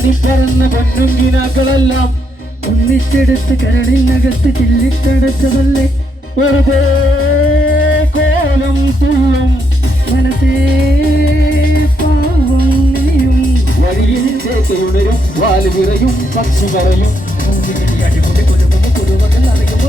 പറന്ന പൊന്നുങ്കിനാക്കളെല്ലാം ഒന്നിച്ചെടുത്ത് കരടിനകത്ത് ചില്ലിത്തടച്ചതല്ലേ? വെറുതെ കോലം തുള്ളും മനസ്സേ പാവം നീയും വഴിയിൽ ചേക്കയുണരും വാൽ വിറയും പക്ഷി പറയും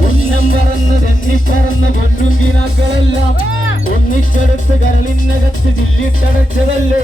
ഉന്നം പറന്ന് തെന്നി പറന്ന പൊന്നുങ്കിനാക്കളെല്ലാം ഒന്നിച്ചെടുത്ത് കരളിനകത്ത് ചില്ലിട്ടടച്ചതല്ലേ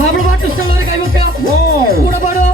മാപ്പിള പാട്ട് ഇഷ്ടമുള്ളവരെ കൈവക്കുക ഓ കൂടെ പാടോ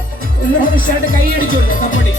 ഉഷാരുടെ കൈ അടിച്ചോളൂ കപ്പടി.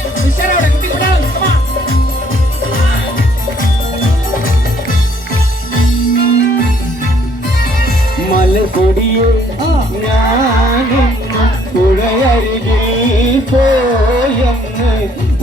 പുഴയരികിൽ പോയെന്ന്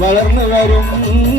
വളർന്നു വരും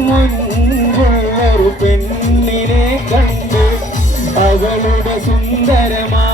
മുൻപുള്ളൊരു പെണ്ണിനെ കണ്ട് അവളുടെ സുന്ദരമാം കൺകോണിൽ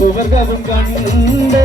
സുവർഗവും കണ്ട്.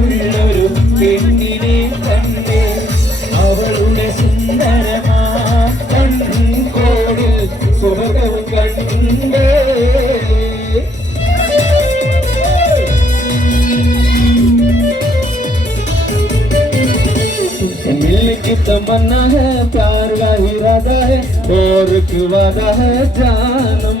मिलने की तमन्ना है, प्यार का इरादा है, और वादा है जानम।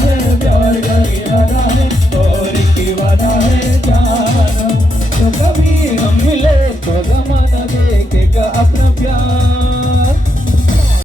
है, प्यार का है और वादा है जानम। तो कभी मिले तो देखेगा अपना प्यार।